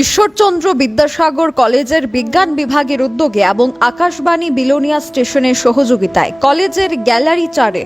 ঈশ্বরচন্দ্র বিদ্যাসাগর কলেজের বিজ্ঞান বিভাগের উদ্যোগে এবং আকাশবাণী বিলোনিয়া স্টেশনের সহযোগিতায় কলেজের গ্যালারি চারে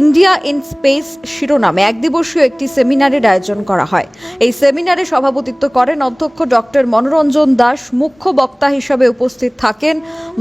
ইন্ডিয়া ইন স্পেস শিরোনামে এক দিবসীয় একটি সেমিনারের আয়োজন করা হয়। এই সেমিনারে সভাপতিত্ব করেন অধ্যক্ষ ডক্টর মনোরঞ্জন দাস, মুখ্য বক্তা হিসেবে উপস্থিত থাকেন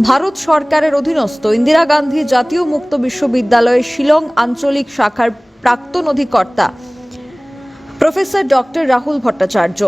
ভারত সরকারের অধীনস্থ ইন্দিরা গান্ধী জাতীয় মুক্ত বিশ্ববিদ্যালয়ের শিলং আঞ্চলিক শাখার প্রাক্তন অধিকর্তা প্রফেসর ডক্টর রাহুল ভট্টাচার্য।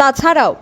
তাছাড়াও,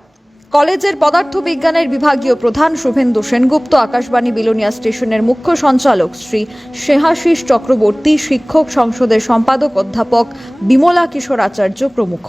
কলেজের পদার্থবিজ্ঞানের বিভাগীয় প্রধান শুভেন্দু সেনগুপ্ত, আকাশবাণী বিলোনিয়া স্টেশনের মুখ্য সঞ্চালক শ্রী শেহাশিস চক্রবর্তী, শিক্ষক সংসদের সম্পাদক অধ্যাপক বিমলা কিশোর আচার্য প্রমুখ।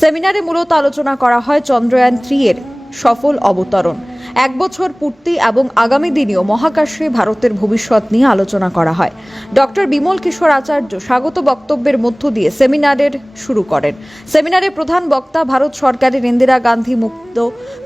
সেমিনারে মূলত আলোচনা করা হয় চন্দ্রয়ান থ্রি এর সফল অবতরণ। এক বছর পূর্তি এবং আগামী দিনেও মহাকাশে ভারতের ভবিষ্যৎ নিয়ে আলোচনা করা হয়। ডক্টর বিমল কিশোর আচার্য স্বাগত বক্তব্যের মধ্য দিয়ে সেমিনারের শুরু করেন। সেমিনারে প্রধান বক্তা ভারত সরকারের ইন্দিরা গান্ধী মুক্ত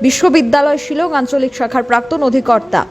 বিশ্ববিদ্যালয় শিলং আঞ্চলিক শাখার প্রাক্তন অধিকর্তা।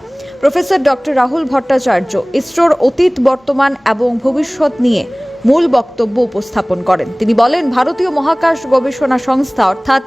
প্রফেসর ডক্টর রাহুল ভট্টাচার্য ইসরোর অতীত, বর্তমান এবং ভবিষ্যৎ নিয়ে মূল বক্তব্য উপস্থাপন করেন। তিনি বলেন, ভারতীয় মহাকাশ গবেষণা সংস্থা অর্থাৎ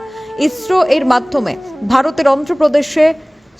ইসরো এর মাধ্যমে ভারতের অন্ধ্রপ্রদেশে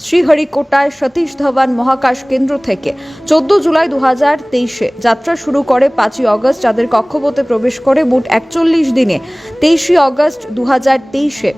শ্রীহরিকোটায় সতীশ ধাওয়ান মহাকাশ কেন্দ্র থেকে চোদ্দ জুলাই দু হাজার তেইশে যাত্রা শুরু করে পাঁচই অগস্ট, যাদের কক্ষপথে প্রবেশ করে মোট একচল্লিশ দিনে। তেইশে অগস্ট দু হাজার তেইশে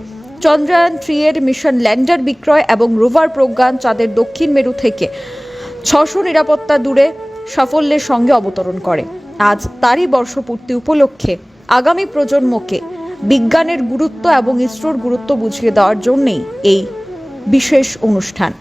চন্দ্রায়ন থ্রি এর মিশন ল্যান্ডার বিক্রয় এবং রোভার প্রজ্ঞান চাঁদের দক্ষিণ মেরু থেকে ছশো নিরাপত্তা দূরে সাফল্যের সঙ্গে অবতরণ করে। আজ তারই বর্ষপূর্তি উপলক্ষে আগামী প্রজন্মকে বিজ্ঞানের গুরুত্ব এবং ইসরোর গুরুত্ব বুঝিয়ে দেওয়ার জন্যেই এই বিশেষ অনুষ্ঠান।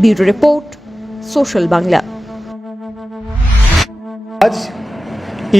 Bureau report, social Bangla. আজ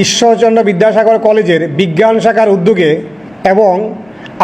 ঈশ্বরচন্দ্র বিদ্যাসাগর কলেজের বিজ্ঞান শাখার উদ্যোগে এবং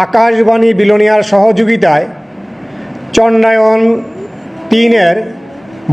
আকাশবাণী বিলোনিয়ার সহযোগিতায় চন্দ্রায়ন তিনের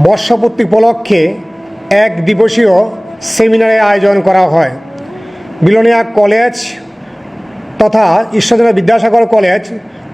বর্ষপূর্তি উপলক্ষে এক দিবসীয় সেমিনারের আয়োজন করা হয়। বিলোনিয়া কলেজ তথা ঈশ্বরচন্দ্র বিদ্যাসাগর কলেজ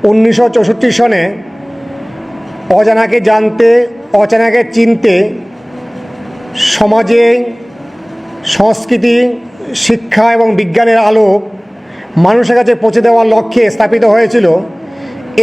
উনিশশো চৌষট্টি সনে অজানাকে জানতে, অজানাকে চিনতে সমাজে সংস্কৃতি, শিক্ষা এবং বিজ্ঞানের আলো মানুষের কাছে পৌঁছে দেওয়ার লক্ষ্যে স্থাপিত হয়েছিল।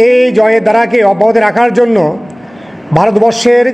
এই জয়ের দ্বারাকে অব্যাহত রাখার জন্য ভারতবর্ষের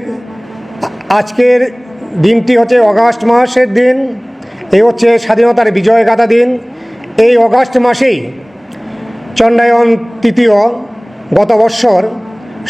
আজকের দিনটি হচ্ছে অগাস্ট মাসের দিন এই হচ্ছে স্বাধীনতার বিজয় গাথা দিন। এই অগাস্ট মাসেই চন্দ্রায়ন তৃতীয় গত বৎসর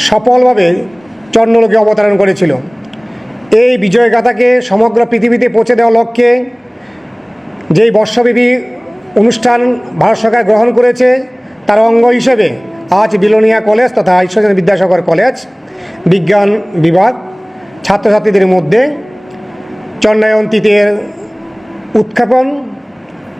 সফলভাবে চন্দ্রলোকে অবতরণ করেছিল। এই বিজয় গাথাকে সমগ্র পৃথিবীতে পৌঁছে দেওয়ার লক্ষ্যে যেই বর্ষব্যাপী অনুষ্ঠান ভারত সরকার গ্রহণ করেছে, তার অঙ্গ হিসেবে আজ বিলোনিয়া কলেজ তথা ঈশ্বরচন্দ্র বিদ্যাসাগর কলেজ, বিজ্ঞান বিভাগ, ছাত্রছাত্রীদের মধ্যে চন্দ্রায়ন তৃতীয়ের উৎক্ষেপণ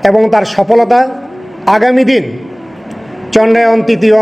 এবং তার সফলতা আগামী দিন চন্দ্রায়ন তৃতীয়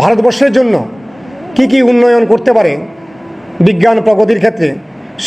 ভারতবর্ষের জন্য কি কি উন্নয়ন করতে পারে বিজ্ঞান প্রগতির ক্ষেত্রে,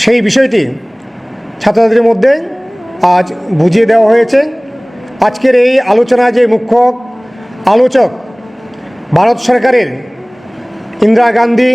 সেই বিষয়টি ছাত্রছাত্রীর মধ্যে আজ বুঝিয়ে দেওয়া হয়েছে। আজকের এই আলোচনায় যে মুখ্য আলোচক ভারত সরকারের ইন্দিরা গান্ধী,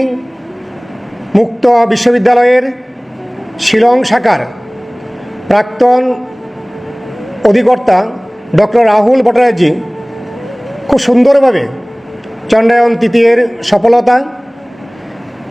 মুক্ত বিশ্ববিদ্যালয়ের শিলং শাখার প্রাক্তন অধিকর্তা ডক্টর রাহুল ভট্টাচার্যী খুব সুন্দরভাবে চন্দ্রায়ন তৃতীয়ের সফলতা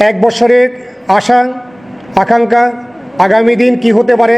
এক বছরের আশা, আকাঙ্ক্ষা আগামী দিন কি হতে পারে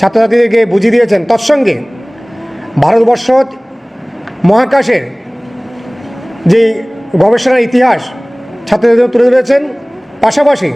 ছাত্রছাত্রীদেরকে বুঝিয়ে দিয়েছেন। তৎসঙ্গে ভারতবর্ষ মহাকাশের যে গবেষণার ইতিহাস ছাত্রছাত্রীদের তুলে ধরেছেন, পাশাপাশি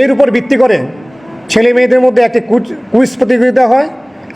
এর উপর ভিত্তি করে ছেলে মেয়েদের মধ্যে একটি কুইজ কুইজ প্রতিযোগিতা হয়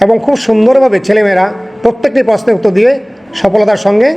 এবং খুব সুন্দরভাবে ছেলেমেয়েরা প্রত্যেকটি প্রশ্নের উত্তর দিয়ে সফলতার সঙ্গে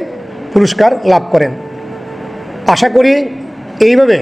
পুরস্কার লাভ করেন। আশা করি এইভাবে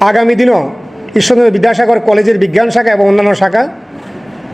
আগামী দিনও ঈশ্বরচন্দ্র বিদ্যাসাগর কলেজের বিজ্ঞান শাখা এবং অন্যান্য শাখা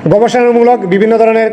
গবেষণামূলক বিভিন্ন ধরনের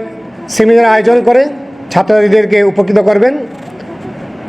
সেমিনার আয়োজন করে ছাত্রছাত্রীদেরকে উপকৃত করবেন।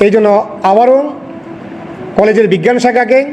এই জন্য আবারও কলেজের বিজ্ঞান শাখাকে,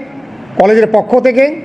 কলেজের পক্ষ থেকে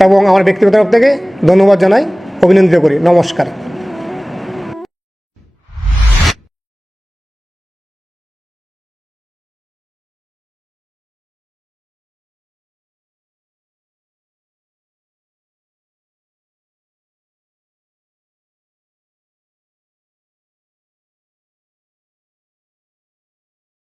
এবং আমার ব্যক্তিগত তরফ থেকে ধন্যবাদ জানাই। অভিনন্দিত করি। নমস্কার।